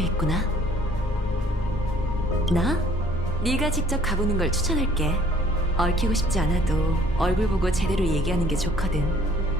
있구나. 나? 네가 직접 가보는 걸 추천할게. 얽히고 싶지 않아도 얼굴 보고 제대로 얘기하는 게 좋거든.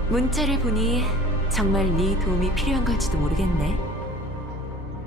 문자를 보니 정말 네 도움이 필요한 걸지도 모르겠네.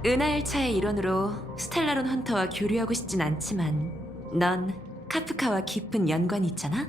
은하열차의 일원으로 스텔라론 헌터와 교류하고 싶진 않지만 넌 카프카와 깊은 연관이 있잖아?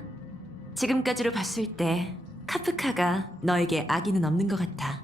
지금까지로 봤을 때 카프카가 너에게 악의는 없는 것 같아.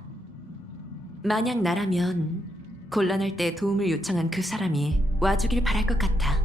만약 나라면 곤란할 때 도움을 요청한 그 사람이 와주길 바랄 것 같아.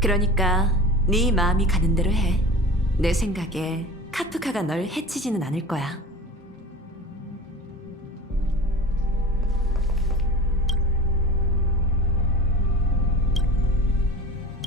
그러니까 네 마음이 가는 대로 해. 내 생각에 카프카가 널 해치지는 않을 거야.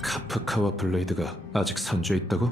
카프카와 블레이드가 아직 선주에 있다고?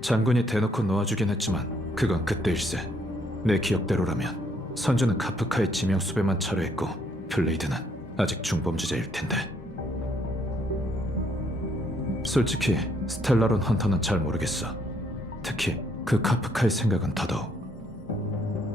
장군이 대놓고 놓아주긴 했지만 그건 그때 일세. 내 기억대로라면 선주는 카프카의 지명 수배만 철회했고 블레이드는 아직 중범죄자일 텐데. 솔직히 스텔라론 헌터는 잘 모르겠어. 특히 그 카프카의 생각은 더더욱.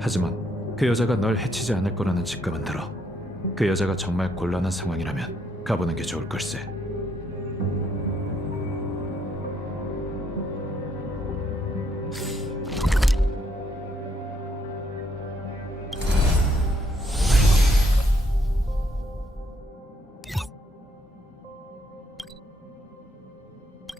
하지만 그 여자가 널 해치지 않을 거라는 직감은 들어. 그 여자가 정말 곤란한 상황이라면 가보는 게 좋을 걸세.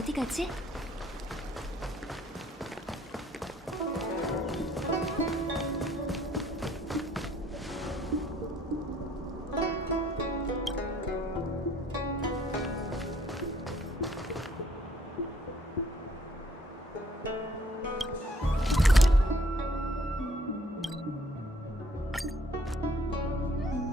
어디 가지?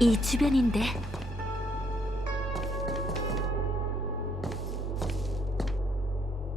이 주변인데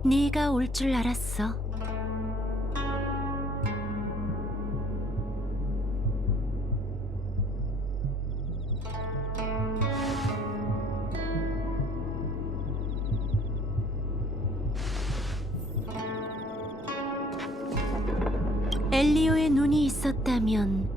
네가 올 줄 알았어.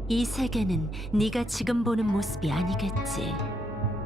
이 세계는 네가 지금 보는 모습이 아니겠지.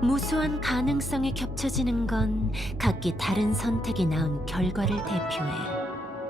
무수한 가능성이 겹쳐지는 건 각기 다른 선택이 낳은 결과를 대표해.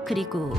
그리고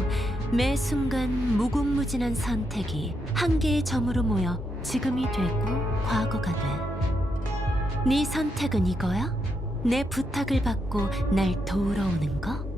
매 순간 무궁무진한 선택이 한 개의 점으로 모여 지금이 되고 과거가 돼. 네 선택은 이거야? 내 부탁을 받고 날 도우러 오는 거?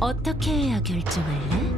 어떻게 해야 결정할래?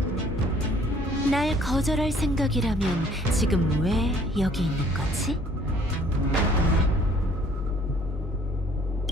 날 거절할 생각이라면 지금 왜 여기 있는 거지?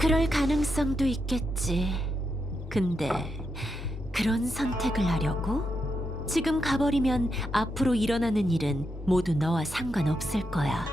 그럴 가능성도 있겠지. 근데 그런 선택을 하려고? 지금 가버리면 앞으로 일어나는 일은 모두 너와 상관없을 거야.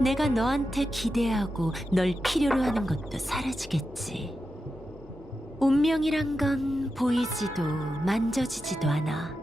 내가 너한테 기대하고 널 필요로 하는 것도 사라지겠지. 운명이란 건 보이지도 만져지지도 않아.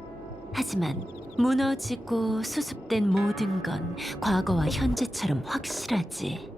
하지만 무너지고 수습된 모든 건 과거와 현재처럼 확실하지.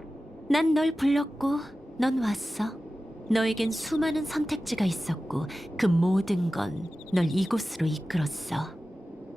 난 널 불렀고 넌 왔어. 너에겐 수많은 선택지가 있었고 그 모든 건 널 이곳으로 이끌었어.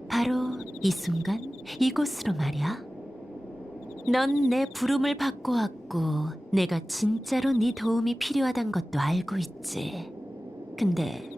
바로 이 순간 이곳으로 말이야. 넌 내 부름을 받고 왔고 내가 진짜로 네 도움이 필요하단 것도 알고 있지. 근데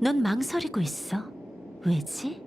넌 망설이고 있어. 왜지?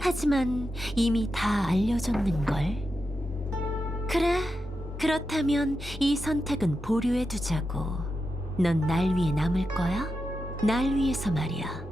하지만 이미 다 알려줬는걸. 그래, 그렇다면 이 선택은 보류해 두자고. 넌 날 위해 남을 거야? 날 위해서 말이야.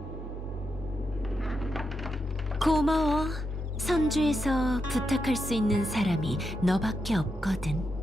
고마워. 선주에서 부탁할 수 있는 사람이 너밖에 없거든.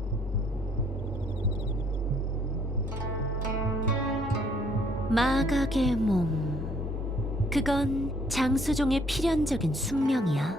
마각의 몸. 그건 장수종의 필연적인 숙명이야.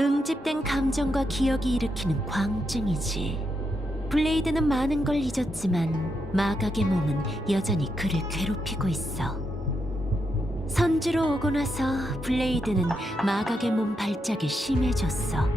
응집된 감정과 기억이 일으키는 광증이지. 블레이드는 많은 걸 잊었지만 마각의 몸은 여전히 그를 괴롭히고 있어. 선주로 오고 나서 블레이드는 마각의 몸 발작이 심해졌어.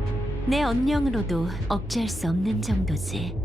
내 언령으로도 억제할 수 없는 정도지.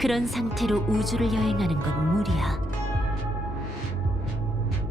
그런 상태로 우주를 여행하는 건 무리야.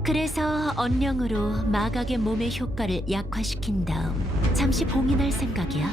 그래서 언령으로 마각의 몸의 효과를 약화시킨 다음 잠시 봉인할 생각이야.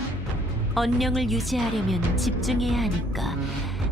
언령을 유지하려면 집중해야 하니까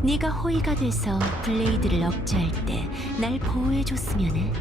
네가 호의가 돼서 블레이드를 억제할 때 날 보호해줬으면 해.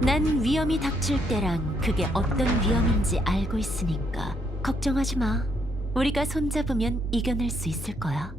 난 위험이 닥칠 때랑 그게 어떤 위험인지 알고 있으니까 걱정하지 마. 우리가 손잡으면 이겨낼 수 있을 거야.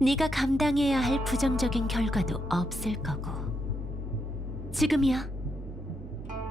네가 감당해야 할 부정적인 결과도 없을 거고. 지금이야.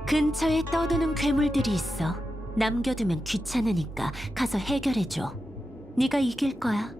근처에 떠도는 괴물들이 있어. 남겨두면 귀찮으니까 가서 해결해줘. 네가 이길 거야.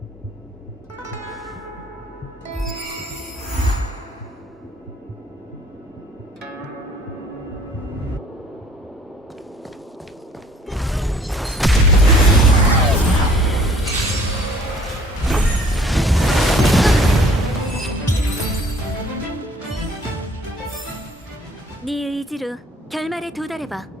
도달해봐.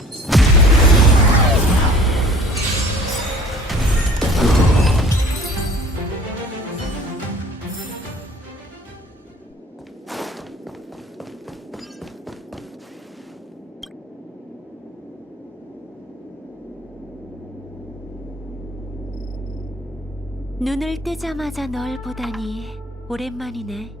눈을 뜨자마자 널 보다니 오랜만이네.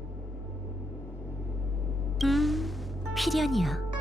음, 필연이야.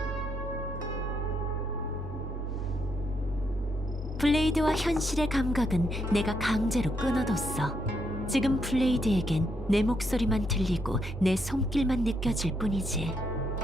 블레이드와 현실의 감각은 내가 강제로 끊어뒀어. 지금 블레이드에겐 내 목소리만 들리고 내 손길만 느껴질 뿐이지.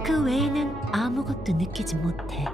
그 외에는 아무것도 느끼지 못해.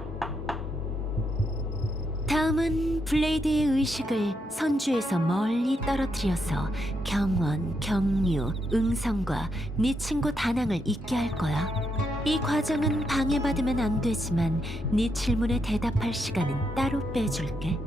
다음은 블레이드의 의식을 선주에서 멀리 떨어뜨려서 경원, 경류, 응성과 네 친구 다낭을 잊게 할 거야. 이 과정은 방해받으면 안 되지만 네 질문에 대답할 시간은 따로 빼줄게.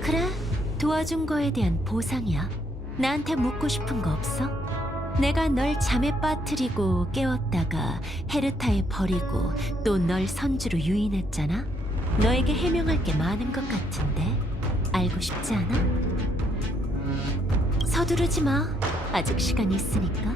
그래, 도와준 거에 대한 보상이야. 나한테 묻고 싶은 거 없어? 내가 널 잠에 빠뜨리고 깨웠다가 헤르타에 버리고 또 널 선주로 유인했잖아. 너에게 해명할 게 많은 것 같은데 알고 싶지 않아? 서두르지 마. 아직 시간이 있으니까.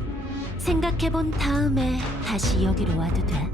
생각해 본 다음에 다시 여기로 와도 돼.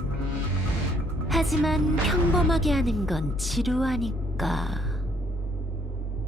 하지만 평범하게 하는 건 지루하니까.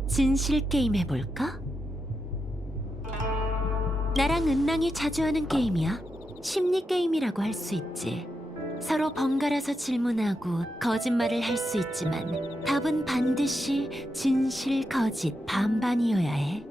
진실 게임 해볼까? 나랑 은랑이 자주 하는 게임이야. 심리 게임이라고 할 수 있지. 서로 번갈아서 질문하고 거짓말을 할 수 있지만 답은 반드시 진실, 거짓, 반반이어야 해.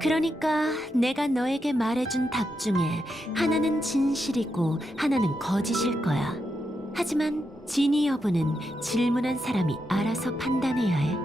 그러니까 내가 너에게 말해준 답 중에 하나는 진실이고 하나는 거짓일 거야. 하지만 진위 여부는 질문한 사람이 알아서 판단해야 해.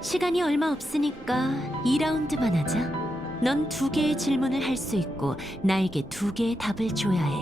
시간이 얼마 없으니까 2라운드만 하자. 넌 두 개의 질문을 할 수 있고 나에게 두 개의 답을 줘야 해.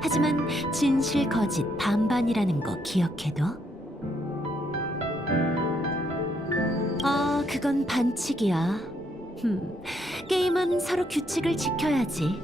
하지만 진실 거짓 반반이라는 거 기억해둬. 아, 그건 반칙이야. 흠, 게임은 서로 규칙을 지켜야지.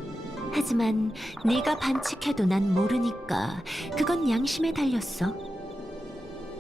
하지만 네가 반칙해도 난 모르니까 그건 양심에 달렸어.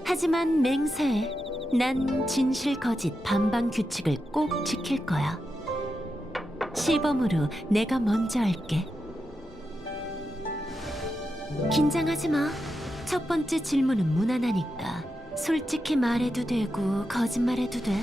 하지만 맹세해. 난 진실 거짓 반반 규칙을 꼭 지킬 거야. 시범으로 내가 먼저 할게. 긴장하지 마. 첫 번째 질문은 무난하니까 솔직히 말해도 되고 거짓말해도 돼.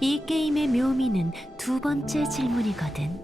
이 게임의 묘미는 두 번째 질문이거든.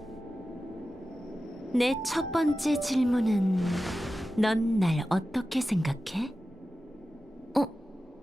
내 첫 번째 질문은 넌 날 어떻게 생각해? 어,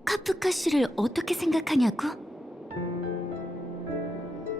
카프카 씨를 어떻게 생각하냐고?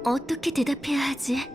어떻게 대답해야 하지?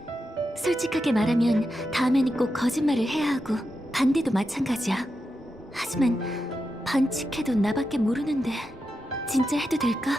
솔직하게 말하면 다음에는 꼭 거짓말을 해야 하고 반대도 마찬가지야. 하지만 반칙해도 나밖에 모르는데 진짜 해도 될까?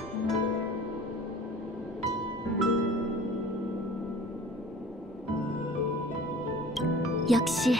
역시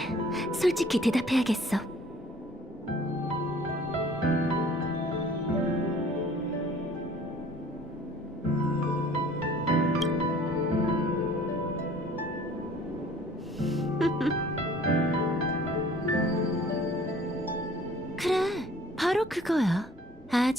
솔직히 대답해야겠어.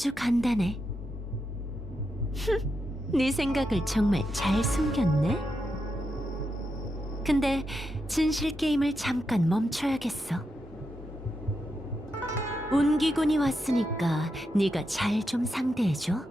아주 간단해. 네 생각을 정말 잘 숨겼네. 근데 진실 게임을 잠깐 멈춰야겠어. 운기군이 왔으니까 네가 잘 좀 상대해줘.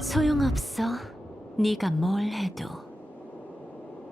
소용없어. 네가 뭘 해도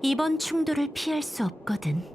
이번 충돌을 피할 수 없거든.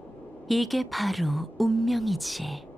이게 바로 운명이지.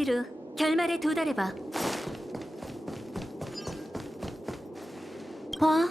네 의지로 결말에 도달해봐. 봐,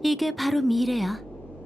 이게 바로 미래야.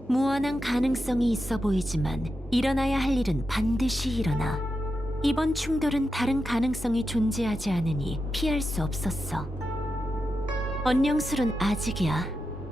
무한한 가능성이 있어 보이지만 일어나야 할 일은 반드시 일어나. 이번 충돌은 다른 가능성이 존재하지 않으니 피할 수 없었어. 언영술은 아직이야.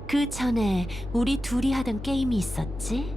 그 전에 우리 둘이 하던 게임이 있었지?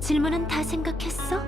질문은 다 생각했어?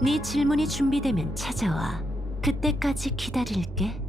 네 질문이 준비되면 찾아와. 그때까지 기다릴게.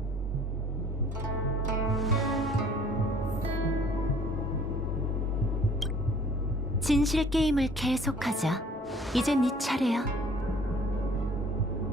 진실 게임을 계속하자. 이제 네 차례야.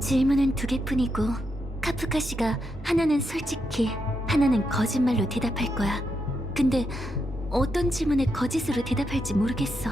질문은 두 개뿐이고 카프카 씨가 하나는 솔직히, 하나는 거짓말로 대답할 거야. 근데 어떤 질문에 거짓으로 대답할지 모르겠어.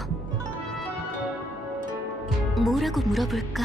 뭐라고 물어볼까?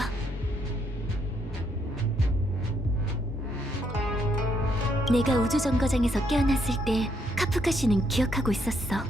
내가 우주 정거장에서 깨어났을 때 카프카 씨는 기억하고 있었어.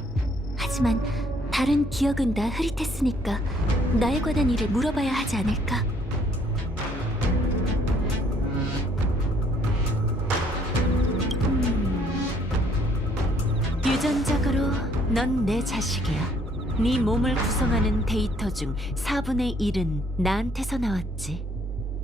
하지만 다른 기억은 다 흐릿했으니까 나에 관한 일을 물어봐야 하지 않을까? 음. 유전적으로 넌 내 자식이야. 네 몸을 구성하는 데이터 중 4분의 1은 나한테서 나왔지.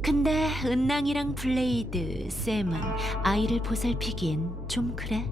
근데 은낭이랑 블레이드, 샘은 아이를 보살피기엔 좀 그래.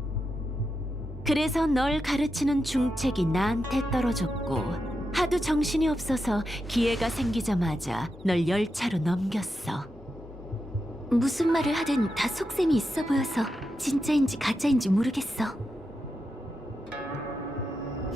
그래서 널 가르치는 중책이 나한테 떨어졌고 하도 정신이 없어서 기회가 생기자마자 널 열차로 넘겼어. 무슨 말을 하든 다 속셈이 있어 보여서 진짜인지 가짜인지 모르겠어.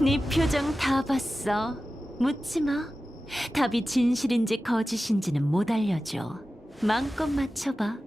네 표정 다 봤어. 묻지 마. 답이 진실인지 거짓인지는 못 알려줘. 마음껏 맞춰봐.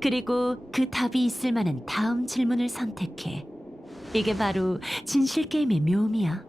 그리고 그 답이 있을 만한 다음 질문을 선택해. 이게 바로 진실 게임의 묘미야.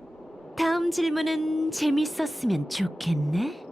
다음 질문은 재밌었으면 좋겠네.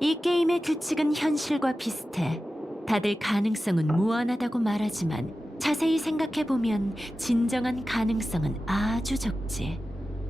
이 게임의 규칙은 현실과 비슷해. 다들 가능성은 무한하다고 말하지만 자세히 생각해보면 진정한 가능성은 아주 적지.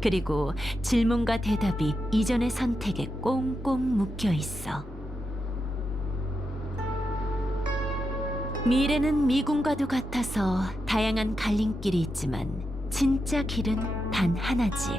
그리고 질문과 대답이 이전의 선택에 꽁꽁 묶여 있어. 미래는 미궁과도 같아서 다양한 갈림길이 있지만 진짜 길은 단 하나지.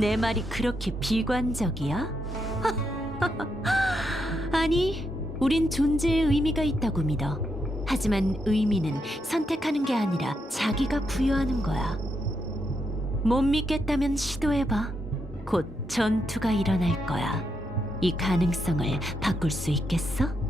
내 말이 그렇게 비관적이야? 아니, 우린 존재의 의미가 있다고 믿어. 하지만 의미는 선택하는 게 아니라 자기가 부여하는 거야. 못 믿겠다면 시도해봐. 곧 전투가 일어날 거야. 이 가능성을 바꿀 수 있겠어?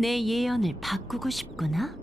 내 예언을 바꾸고 싶구나?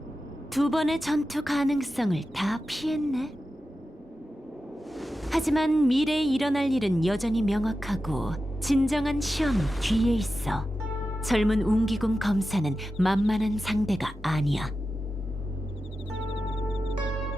두 번의 전투 가능성을 다 피했네. 하지만 미래에 일어날 일은 여전히 명확하고 진정한 시험은 뒤에 있어. 젊은 웅기군 검사는 만만한 상대가 아니야.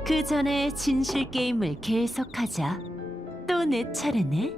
그 전에 진실 게임을 계속하자. 또 내 차례네.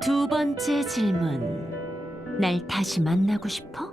두 번째 질문. 날 다시 만나고 싶어?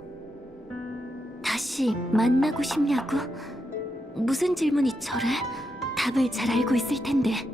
다시 만나고 싶냐고? 무슨 질문이 저래? 답을 잘 알고 있을 텐데.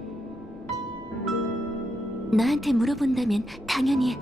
나한테 물어본다면 당연히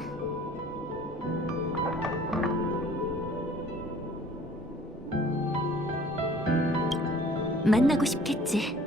만나고 싶겠지.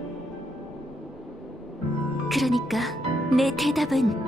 그러니까 내 대답은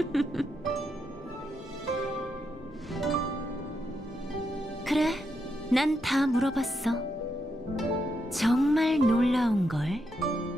그래, 난 다 물어봤어. 정말 놀라운 걸.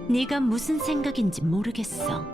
네가 무슨 생각인지 모르겠어.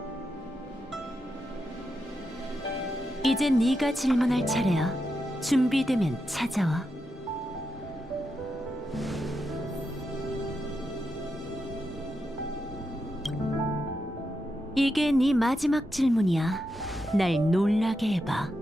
이제 네가 질문할 차례야. 준비되면 찾아와. 이게 네 마지막 질문이야. 날 놀라게 해봐.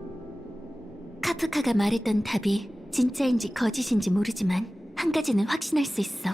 카프카가 말했던 답이 진짜인지 거짓인지 모르지만 한 가지는 확신할 수 있어.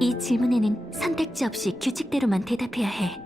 이 질문에는 선택지 없이 규칙대로만 대답해야 해.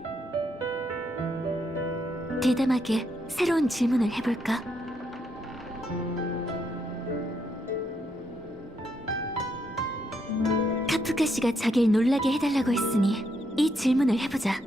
대담하게 새로운 질문을 해볼까? 카프카 씨가 자기를 놀라게 해달라고 했으니 이 질문을 해보자.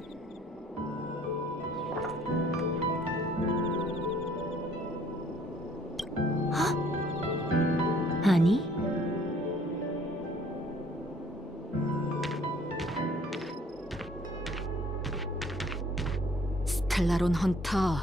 스텔라론 헌터,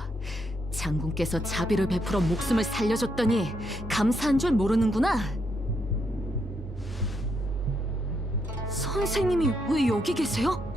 장군께서 자비를 베풀어 목숨을 살려줬더니 감사한 줄 모르는구나. 선생님이 왜 여기 계세요?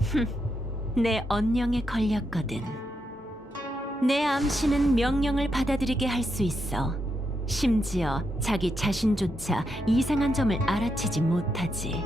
내 언령에 걸렸거든. 내 암시는 명령을 받아들이게 할 수 있어. 심지어 자기 자신조차 이상한 점을 알아채지 못하지.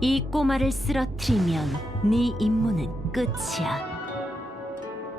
이 꼬마를 쓰러뜨리면 네 임무는 끝이야.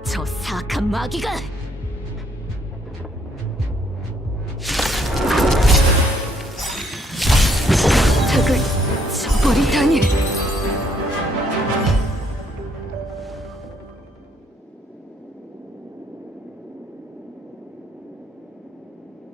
저 사악한 마귀가! 닭을 저버리다니!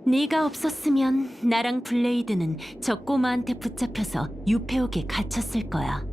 네가 없었으면 나랑 블레이드는 저 꼬마한테 붙잡혀서 유폐옥에 갇혔을 거야.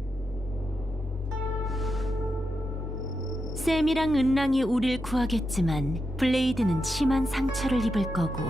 샘이랑 은랑이 우릴 구하겠지만 블레이드는 심한 상처를 입을 거고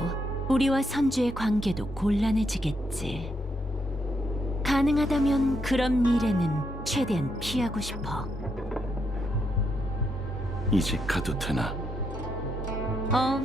우리와 선주의 관계도 곤란해지겠지. 가능하다면 그런 미래는 최대한 피하고 싶어. 이제 가도 되나? 어,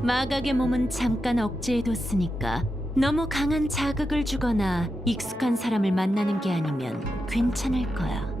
마각의 몸은 잠깐 억제해뒀으니까 너무 강한 자극을 주거나 익숙한 사람을 만나는 게 아니면 괜찮을 거야.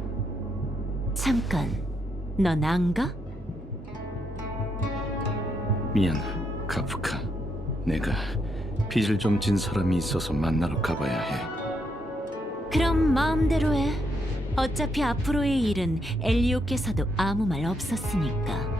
잠깐, 넌안 가? 미안, 카프카. 내가 빚을 좀 진 사람이 있어서 만나러 가봐야 해. 그럼 마음대로 해. 어차피 앞으로의 일은 엘리오께서도 아무 말 없었으니까.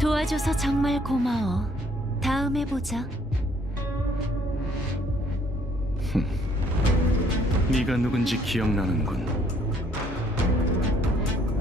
도와줘서 정말 고마워. 다음에 보자. 네가 누군지 기억나는군.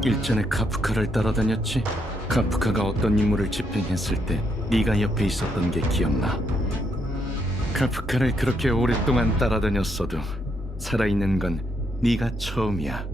일전에 카프카를 따라다녔지? 카프카가 어떤 임무를 집행했을 때 네가 옆에 있었던 게 기억나. 카프카를 그렇게 오랫동안 따라다녔어도 살아있는 건 네가 처음이야.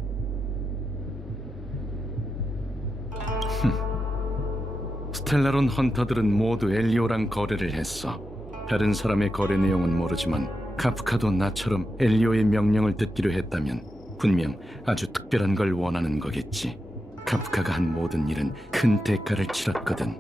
흠. 스텔라론 헌터들은 모두 엘리오랑 거래를 했어. 다른 사람의 거래 내용은 모르지만 카프카도 나처럼 엘리오의 명령을 듣기로 했다면 분명 아주 특별한 걸 원하는 거겠지. 카프카가 한 모든 일은 큰 대가를 치렀거든.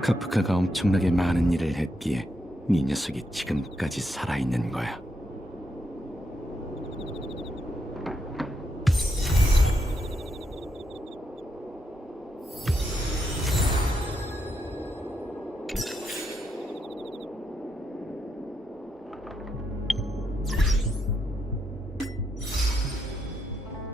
카프카가 엄청나게 많은 일을 했기에 네 녀석이 지금까지 살아있는 거야.